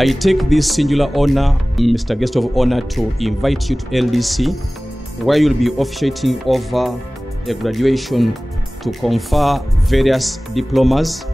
I take this singular honor, Mr. Guest of Honor, to invite you to LDC, where you'll be officiating over a graduation to confer various diplomas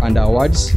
and awards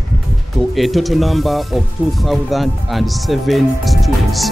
to a total number of 2,007 students.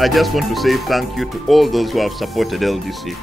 I just want to say thank you to all those who have supported LDC.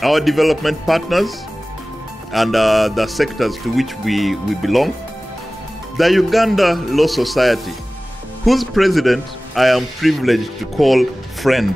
Our development partners and uh, the sectors to which we, we belong. The Uganda Law Society, whose president I am privileged to call friend,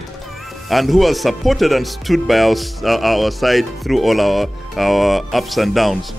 and who has supported and stood by our, our side through all our, our ups and downs.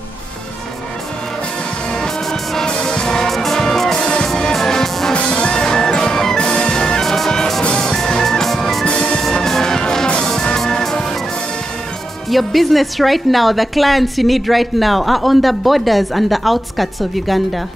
Your business right now, the clients you need right now, are on the borders and the outskirts of Uganda.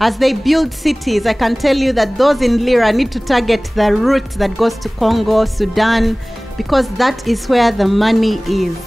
As they build cities, I can tell you that those in Lira need to target the route that goes to Congo, Sudan, because that is where the money is.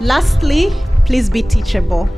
Lastly, please be teachable.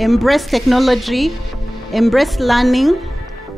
Embrace technology, embrace learning,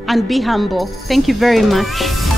and be humble. Thank you very much.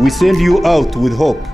We send you out with hope,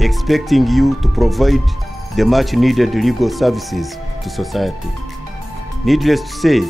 expecting you to provide the much needed legal services to society. Needless to say,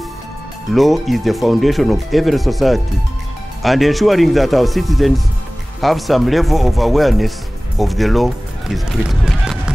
law is the foundation of every society, and ensuring that our citizens have some level of awareness of the law is critical.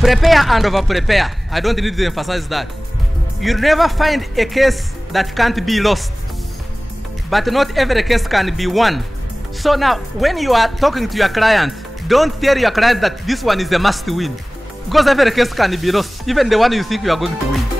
Prepare and over prepare. I don't need to emphasize that. You'll never find a case that can't be lost. But not every case can be won. So now, when you are talking to your client, don't tell your client that this one is a must win. Because every case can be lost, even the one you think you are going to win.